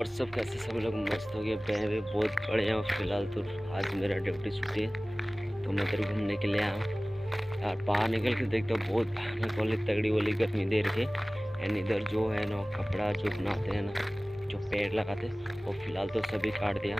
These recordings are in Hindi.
व्हाट्सअप कैसे सब लोग? मस्त हो गए। भी बहुत बड़े हैं फ़िलहाल तो आज मेरा ड्यूटी छुट्टी है तो मैं इधर घूमने के लिए आया हूँ। यार, बाहर निकल के देखता हूँ, बहुत भयानक वाली तगड़ी वाली गर्मी दे है। एंड इधर जो है ना, कपड़ा जो बनाते हैं ना, जो पेड़ लगाते वो फ़िलहाल तो सभी काट दिया।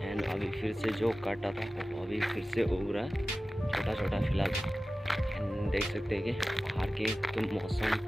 एंड अभी फिर से जो काटा था, वो अभी फिर से उग रहा है। छोटा छोटा फ़िलहाल। एंड देख सकते हैं कि बाहर के तो मौसम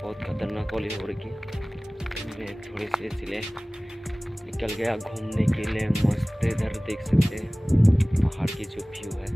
बहुत खतरनाक वाली हो रही है। मैं थोड़ी सी इसलिए निकल गया घूमने के लिए, मस्त इधर देख सकते हैं। पहाड़ की जो व्यू है,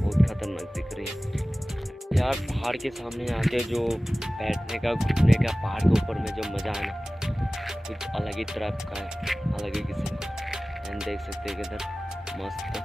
बहुत खतरनाक दिख रही है। यार, पहाड़ के सामने आके जो बैठने का, घूमने का पहाड़ के ऊपर में जो मज़ा है ना, कुछ अलग ही तरह का है, अलग ही किस्म का। देख सकते हैं इधर मस्त।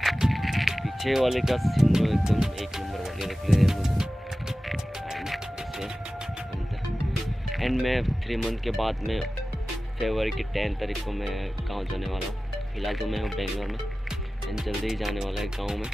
पीछे वाले का सीन जो एकदम एक नंबर वाले हैं, मुझे। एंड मैं थ्री मंथ के बाद में फेबर की टेन तारीख को मैं गाँव जाने वाला हूँ। फ़िलहाल तो मैं हूँ बेंगलोर में। एंड जल्दी ही जाने वाला है गाँव में।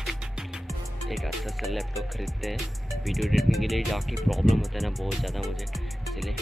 एक अच्छा सा लैपटॉप खरीदते हैं। वीडियो एडिटिंग के लिए जाके प्रॉब्लम होता है ना बहुत ज़्यादा मुझे। इसलिए।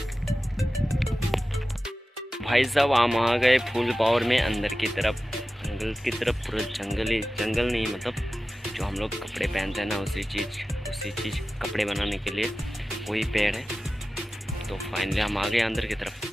भाई साहब, हम आ गए फुल पावर में अंदर की तरफ़। जंगल की तरफ़, पूरा जंगल ही जंगल नहीं मतलब जो हम लोग कपड़े पहनते हैं ना, उसी चीज़ उसी चीज़ कपड़े बनाने के लिए। वही पेड़ है। तो फाइनली हम आ गए अंदर की तरफ़।